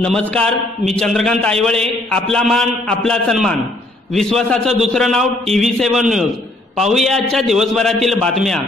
नमस्कार मी चंद्रकांत आयवळे आपला मान आपला सन्मान. विश्वासाचं दुसरं नाव टीव्ही सेव्हन न्यूज. पाहूया आजच्या दिवसभरातील बातम्या.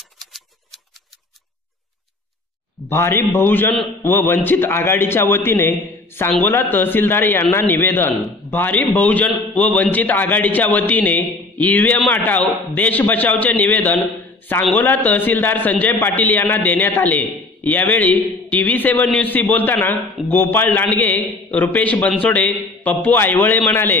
भारिप बहुजन व वंचित आघाडीच्या वतीने सांगोला तहसीलदार यांना निवेदन. भारिप बहुजन व वंचित आघाडीच्या वतीने ईव्हीएम हटाव देश बचावचे निवेदन सांगोला तहसीलदार संजय पाटील यांना देण्यात आले. यावेळी टीव्ही सेव्हन न्यूजशी बोलताना गोपाळ लांडगे रुपेश बनसोडे पप्पू आयवळे म्हणाले.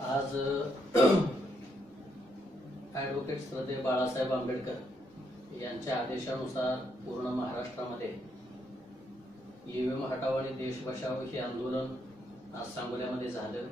आज ॲडव्होकेट श्रद्धे बाळासाहेब आंबेडकर यांच्या आदेशानुसार पूर्ण महाराष्ट्रामध्ये ईव्हीएम हटाव आणि देश बचाव हे आंदोलन आज सांगोल्यामध्ये झालं.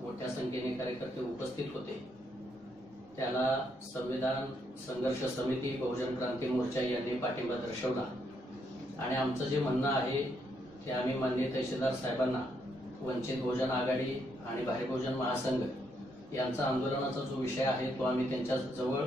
मोठ्या संख्येने कार्यकर्ते उपस्थित होते. त्याला संविधान संघर्ष समिती बहुजन क्रांती मोर्चा यांनी पाठिंबा दर्शवला. आणि आमचं जे म्हणणं आहे ते आम्ही माननीय तहसीलदार साहेबांना वंचित बहुजन आघाडी आणि भारी बहुजन महासंघ यांचा आंदोलनाचा जो विषय आहे तो आम्ही त्यांच्या जवळ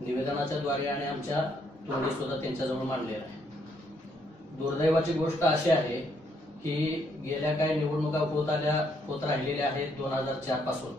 निवेदनाच्या द्वारे आणि आमच्या तोंडी सुद्धा त्यांच्याजवळ मांडलेला आहे. दुर्दैवाची गोष्ट अशी आहे की गेल्या काही निवडणुका होत आल्या होत राहिलेल्या आहेत दोन हजार चारपासून.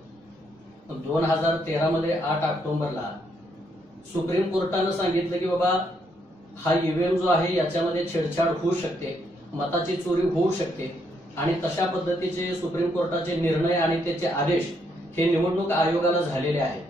दोन हजार तेरा मध्ये आठ ऑक्टोबरला सुप्रीम कोर्टानं सांगितलं की बाबा हा ईव्हीएम जो आहे याच्यामध्ये छेडछाड होऊ शकते मताची चोरी होऊ शकते. आणि तशा पद्धतीचे सुप्रीम कोर्टाचे निर्णय आणि त्याचे आदेश हे निवडणूक आयोगाला झालेले आहेत.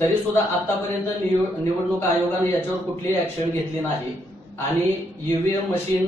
तरी सुद्धा आतापर्यंत निव- निवडणूक आयोगाने याच्यावर कुठलीही ऍक्शन घेतली नाही. आणि ईव्हीएम मशीन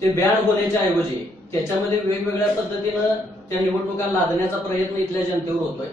ते बॅन होण्याच्या ऐवजी त्याच्यामध्ये वेगवेगळ्या पद्धतीनं त्या निवडणुका लादण्याचा प्रयत्न इथल्या जनतेवर होतोय.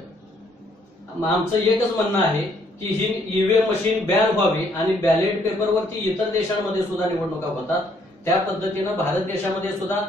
मग आमचं एकच म्हणणं आहे की ही ईव्हीएम मशीन बॅन व्हावी आणि बॅलेट पेपरवरती इतर देशांमध्ये सुद्धा निवडणुका होतात. त्या पद्धतीनं भारत देशामध्ये सुद्धा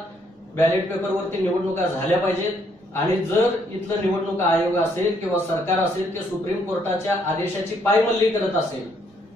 बॅलेट पेपरवरती निवडणुका झाल्या पाहिजेत. आणि जर इथलं निवडणूक आयोग असेल किंवा सरकार असेल ते सुप्रीम कोर्टाच्या आदेशाची पायमल्ली करत असेल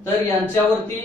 तर यांच्यावरती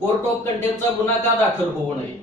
कोर्ट ऑफ कंटेम्पचा गुन्हा का दाखल होऊ नये?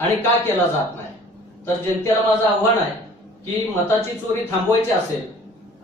आणि का केला जात नाही? तर जनतेला माझं आव्हान आहे की मताची चोरी थांबवायची असेल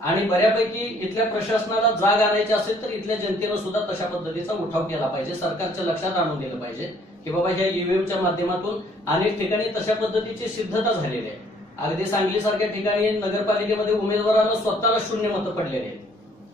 आणि बऱ्यापैकी इथल्या प्रशासनाला जाग आणायची असेल तर इथल्या जनतेनं सुद्धा तशा पद्धतीचा उठाव केला पाहिजे सरकारच्या लक्षात आणून दिलं पाहिजे की बाबा ह्या ईव्हीएमच्या माध्यमातून अनेक ठिकाणी तशा पद्धतीची सिद्धता झालेली आहे. अगदी सांगली सारख्या ठिकाणी नगरपालिकेमध्ये उमेदवारांना स्वतःला शून्य मतं पडलेली आहेत.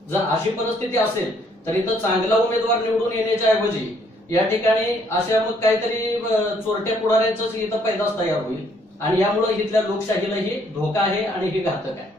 जर अशी परिस्थिती असेल तर इथं चांगला उमेदवार निवडून येण्याच्या ऐवजी या ठिकाणी अशा मग काहीतरी चोरट्या पुढाऱ्यांच इथं पैदास तयार होईल. आणि यामुळे इथल्या लोकशाहीलाही धोका आहे आणि हे घातक आहे.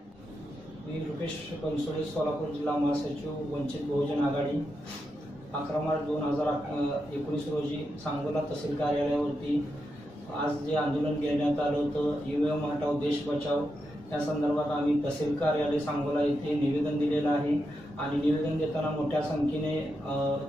मी रुपेश बनसोडे सोलापूर जिल्हा महासचिव वंचित बहुजन आघाडी. अकरा मार्च दोन हजार एकोणीस रोजी सांगोला तहसील कार्यालयावरती आज जे आंदोलन घेण्यात आलं होतं युएम हटाव देश बचाव या संदर्भात आम्ही तहसील कार्यालय सांगोला येथे निवेदन दिलेलं आहे. आणि निवेदन देताना मोठ्या संख्येने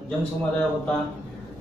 जनसमुदाय होता.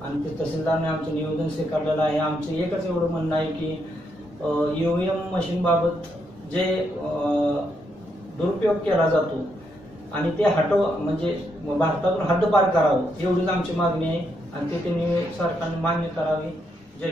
आणि ते तहसीलदारने आमचं निवेदन स्वीकारलेलं आहे. आमचं एकच एवढं म्हणणं आहे की ईव्हीएम मशीनबाबत जे दुरुपयोग केला जातो आणि ते हटव म्हणजे भारतातून हद्दपार करावं एवढीच आमची मागणी आहे. आणि ते त्यांनी सरकारने मान्य करावी. जय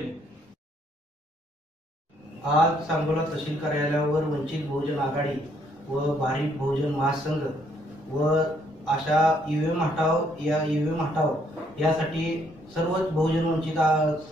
आज सांगोला तहसील कार्यालयावर वंचित बहुजन आघाडी व भारिप बहुजन महासंघ व अशा ईव्हीएम हटाव या ईव्हीएम हटाव यासाठी सर्वच बहुजन वंचित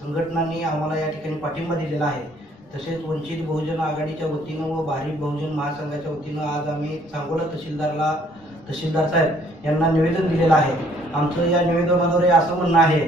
संघटनांनी आम्हाला या ठिकाणी पाठिंबा दिलेला आहे. तसेच वंचित बहुजन आघाडीच्या वतीनं व भारिप बहुजन महासंघाच्या वतीनं आज आम्ही सांगोला तहसीलदारला तहसीलदार साहेब यांना निवेदन दिलेलं आहे. आमचं या निवेदनाद्वारे असं म्हणणं आहे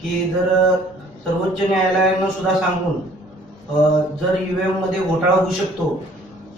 की जर सर्वोच्च न्यायालयानं सुद्धा सांगून जर यू मध्ये घोटाळा होऊ शकतो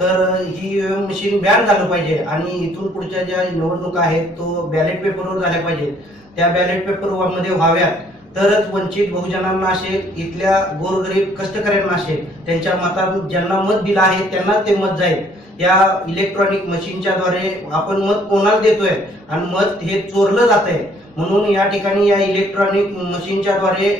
तर ही यू एम मशीन बॅन झालं पाहिजे आणि इथून पुढच्या ज्या निवडणुका आहेत तो बॅलेट पेपरवर झाल्या पाहिजे त्या बॅलेट पेपरमध्ये व्हाव्यात. तरच वंचित बहुजनांना असेल इथल्या गोरगरीब कष्टकऱ्यांना असेल त्यांच्या मतात ज्यांना मत दिलं आहे त्यांना ते मत जाईल. या इलेक्ट्रॉनिक मशीनच्या द्वारे आपण मत कोणाला देतोय? आणि मत हे चोरलं जात आहे म्हणून या ठिकाणी या इलेक्ट्रॉनिक मशीनच्या द्वारे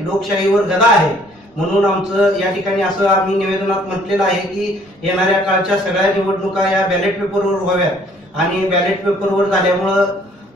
लोकशाहीवर गदा आहे. म्हणून आमचं या ठिकाणी असं आम्ही निवेदनात म्हटलेलं आहे की येणाऱ्या काळच्या सगळ्या निवडणुका या बॅलेट पेपरवर व्हाव्यात. आणि बॅलेट पेपरवर झाल्यामुळं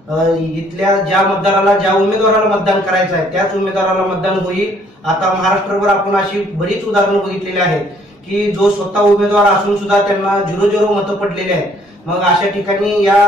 इथल्या ज्या मतदाराला ज्या उमेदवाराला मतदान करायचं आहे त्याच उमेदवाराला मतदान होईल. आता महाराष्ट्रभर आपण अशी बरीच उदाहरणं बघितलेली आहेत की जो स्वतः उमेदवार असून सुद्धा त्यांना झिरो झिरो मतं पडलेली आहेत. मग अशा ठिकाणी या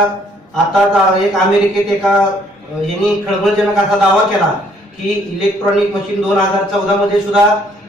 आता एक अमेरिकेत एका यांनी खळबळजनक असा दावा केला की इलेक्ट्रॉनिक मशीन दोन हजार चौदा मध्ये सुद्धा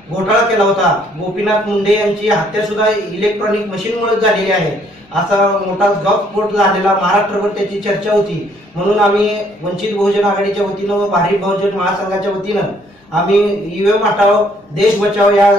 घोटाळा केला होता. गोपीनाथ मुंडे यांची हत्या सुद्धा इलेक्ट्रॉनिक मशीनमुळे झालेली आहे. असा मोठा गपस्फोट झालेला महाराष्ट्रभर त्याची चर्चा होती. म्हणून आम्ही वंचित बहुजन आघाडीच्या वतीनं व भारिप बहुजन महासंघाच्या वतीनं आम्ही ईव्हीएम हटाव देश बचाव या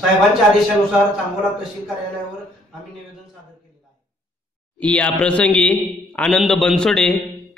साहेबांच्या आदेशानुसार सांगोला तहसील कार्यालयावर आम्ही निवेदन सादर केलेलं आहे. या प्रसंगी आनंद बनसोडे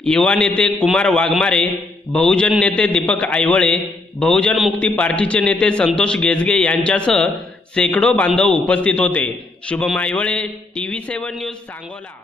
युवा नेते कुमार वाघमारे बहुजन नेते दीपक आयवळे बहुजन मुक्ती पार्टीचे नेते संतोष गेजगे यांच्यासह शेकडो बांधव उपस्थित होते. Shubham Aywale T V seven news Sangola.